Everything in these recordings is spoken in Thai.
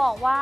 บอกว่า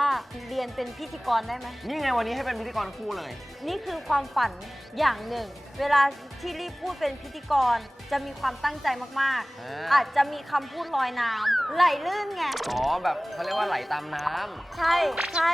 เรียนเป็นพิธีกรได้ไหม นี่ไงวันนี้ให้เป็นพิธีกรคู่เลย นี่คือความฝันอย่างหนึ่ง เวลาที่รีบพูดเป็นพิธีกรจะมีความตั้งใจมากอ่า ๆ อาจจะมีคำพูดลอยน้ำไหลลื่นไง อ๋อแบบเขาเรียกว่าไหลตามน้ำใช่ใช่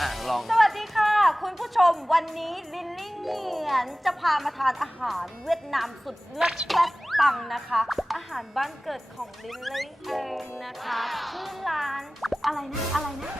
อะลองสวัสดีค่ะ คุณผู้ชมวันนี้ลินลี่เหงียนจะพามาทานอาหารเวียดนามสุดเลิศแซ่บปังนะคะ อาหารบ้านเกิดของลินลี่เองนะคะ ชื่อร้านอะไรนะอะไรนะ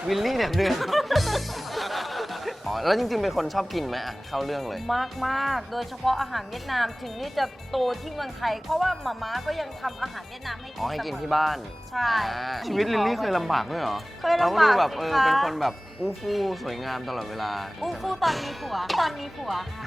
วิลลี่เนี่ยเดือนอ๋อแล้วจริงๆ เป็นคนชอบกินไหมอะเข้าเรื่องเลย มากมากๆ โดยเฉพาะอาหารเวียดนามถึงนี่จะโตที่เมืองไทย เพราะว่าหมาม่าก็ยังทำอาหารเวียดนามให้กินอ๋อให้กินเสมอที่บ้านใช่ อ่าชีวิตลิลลี่เคยลำบากด้วยเหรอเคยลำบากเราก็ดูแบบเออสิคะ เป็นคนแบบอู้ฟู่สวยงามตลอดเวลาอู้ฟู่ตอนมีผัว ตอนมีผัวค่ะ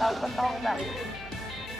เราก็ต้องแบบ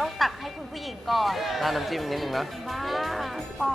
ต้องตักให้คุณผู้หญิงก่อน ราดน้ำจิ้มนิดนึงนะ บ้าปอ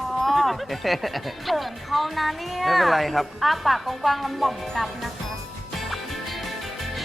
เขินเขานะเนี่ยไม่เป็นไรครับ อ้าปากกว้างๆแล้วหม่อมกลับนะคะ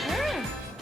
อืม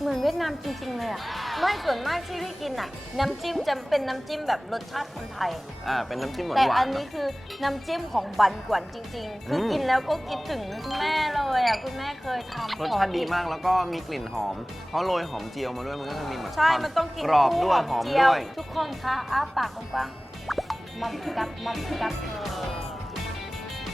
เหมือนเวียดนามจริง ๆ เลยอะ ไม่ส่วนมากที่พี่กินอะ น้ำจิ้มจะเป็นน้ำจิ้มแบบรสชาติคนไทย อ่าเป็นน้ำจิ้มหวานแต่หวาอันนนี้คือน้ำจิ้มของบันกวนจริง ๆ คืออมกินแล้วก็คิดถึงคุณแม่เลยอะคุณแม่เคยทำรสชาติดีมากแล้วก็มีกลิ่นหอมเขาโรยหอมเจียวมาด้วยมันก็จะมีแบบใช่ความันต้องกินกรอบคู่ด้วยหอมเจีด้วยทุกคนคะอ้าปากกว้างๆมัมกับมัมกับ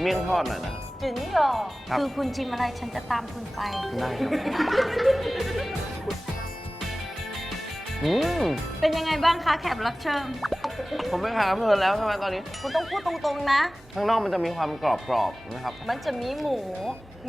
เมี่ยงทอดหน่อยนะจึงหยอครับคือคุณชิมอะไรฉันจะตามคุณไปได้ครับ อืมเป็นยังไงบ้างคะแขกรับเชิญผมไม่ขายเพลินแล้วใช่ไหมตอนนี้ คุณต้องพูดตรงๆนะ ข้างนอกมันจะมีความกรอบๆนะครับ มันจะมีหมู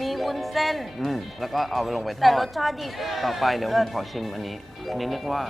มีวุ้นเส้น อืมแล้วก็เอาไปลงไปทแต่อรด สชาติดี ต่อไปเดี๋ยวผมขอชิมอันนี้อันนี้เรียกว่า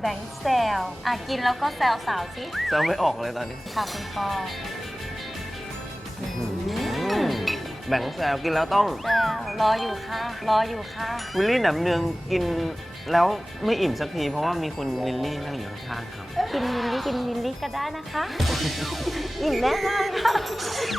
แบงค์แซลอะกินแล้วก็แซวสาวสิเซลไม่ออกเลยตอนนี้ค่ะคุณปออืมแบ่งแซลกินแล้วต้องแซวรออยู่ค่ะ รออยู่ค่ะ วิลลี่หนำเนืองกิน แล้วไม่อิ่มสักทีเพราะว่ามีคุณลิลลี่นั่งอยู่ข้างๆครับ กินมิลลี่กินมิลลี่ก็ได้นะคะ อิ่มแน่นอนค่ะ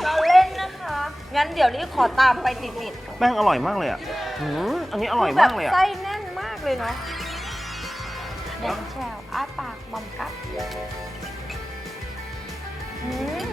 เราเล่นนะคะ งั้นเดี๋ยวรีขอตามไปติดแป้งอร่อยมากเลยอะอืมอันนี้อๆร่อยแบมาบกเลยอะ ไส้แน่นมากเลยเนาะแดงแชวอ้าปากมัมกัดอืม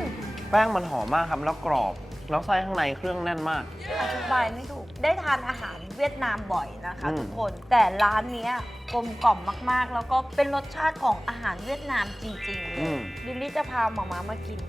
แป้งมันหอมมากครับแล้วกรอบ แล้วไส้ข้างในเครื่องแน่นมาก อธิบายไม่ถูก ได้ทานอาหารเวียดนามบ่อยนะคะ อืม ทุกคน แต่ร้านเนี้ยกลมกล่อมมากๆ แล้วก็เป็นรสชาติของอาหารเวียดนามจริงๆเลอืยมลิลลี่จะพาหมามามากิน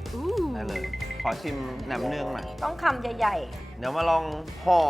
ได้เลย ขอชิมแหนมเนืองหน่อย ต้องคำใหญ่ เดี๋ยวมาลองห่อ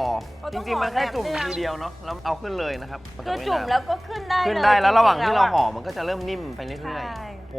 เขาจต้องริง ๆ มันแค่ห่อจุ่มแหนมเนือง ทีเดียวเนาะ แล้วเอาขึ้นเลยนะครับๆคือจุ่มแล้วก็ขึ้นได้ขึ้นเลยได้แล้วระหว่างจๆที่เราแล้ห่อวะมันก็จะเริ่มนิ่มไปเรื่อยใช่ๆโห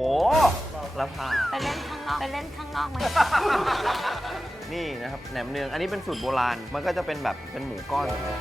ละพา ไปเล่นข้างนอก ไปเล่นข้างนอกไหม นี่นะครับแหนมเนืองอันนี้เป็นสูตรโบราณ มันก็จะเป็นแบบเป็นหมูก้อนแบบนี้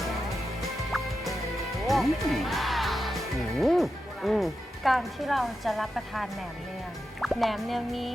อืมอืมการที่เราจะรับประทานแหนมเนืองแหนมเนืองนี้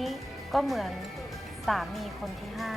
ก็เหมือนสามีคนที่ห้า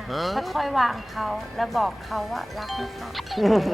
ค่อยๆวางเขาแล้วบอกเขาว่ารักนะคะโอ้โห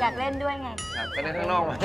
อยากเล่นด้วยไง ครับไปเล่นข้างนอกมา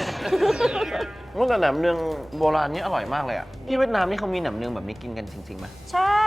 เมื่อก่อนแหนมเนืองโบราณนี่อร่อยมากเลยอะที่เวียดนามนี่เขามีแหนมเนืองแบบนี้กินกันจริงๆไหมใช่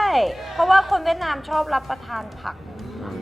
เพราะว่าคนเวียดนามชอบรับประทานผักอืม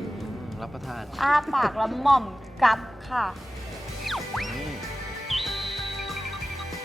รับประทาน อ้าปากแล้วหม่อมกับค่ะ อืม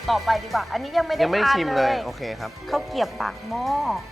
ต่อไปดีกว่า อันนี้ยังไม่ได้ยังไม่ได้ทานชิมเลยโอเคครับข้าวเกรียบปากหม้อ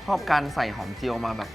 ชอบการใส่หอมเจียวมาแบบ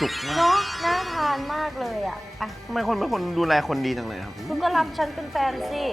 จุกๆมากเนาะน่าทานมากเลยอะไปทำไมคนเป็นคนดูแลคนดีจังเลยครับ คุณก็รับฉันเป็นแฟนสิ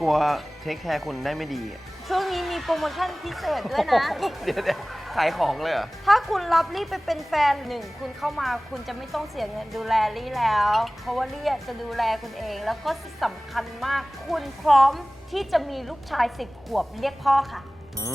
กลัวเทคแคร์คุณได้ไม่ดีอะช่วงนี้มีโปรโมชั่นพิเศษด้วยนะ เดี๋ยวเดี๋ยวขายของเลยเหรอ ถ้าคุณรับลี่ไปเป็นแฟนหนึ่งคุณเข้ามาคุณจะไม่ต้องเสียเงินดูแลลี่แล้ว เพราะว่าลี่อะจะดูแลคุณเอง แล้วก็ที่สำคัญมาก คุณพร้อมที่จะมีลูกชายสิบขวบเรียกพ่อค่ะ อื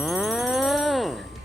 ม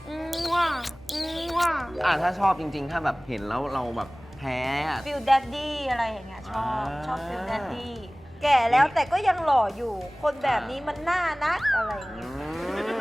อืมว่ะอืมว่ะอ่าถ้าชอบจริง ๆ ถ้าแบบเห็นแล้วเราแบบแพ้อะ ฟิลแดดดี้อะไรอย่างเงี้ยชอบอ่าชอบฟิลแดดดี้ แก่แล้วแต่ก็ยังหล่ออยู่ คนแบบนี้มันน่านักอะไรอย่างอืเงี้ยม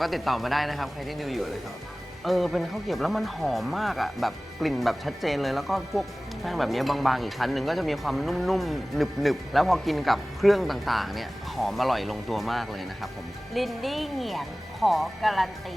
ก็ติดต่อมาได้นะครับ ใครที่ดูอยู่เลยครับ เออ เป็นข้าวเกรียบแล้วมันหอมมากอะ แบบกลิ่นแบบชัดเจนเลย แล้วก็พวกแป้งแบบนี้บางๆ อีกชั้นหนึ่งก็จะมีความนุ่มๆ หนึบๆ แล้วพอกินกับเครื่องต่างๆ เนี่ย หอมอร่อยลงตัวมากเลยนะครับผม ลินดี้เหงียนขอการันตี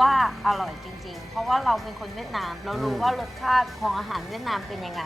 ว่าอร่อยจริง ๆ เพราะว่าเราเป็นคนเวียดนาม เรารู้อืมว่ารสชาติของอาหารเวียดนามเป็นยังไง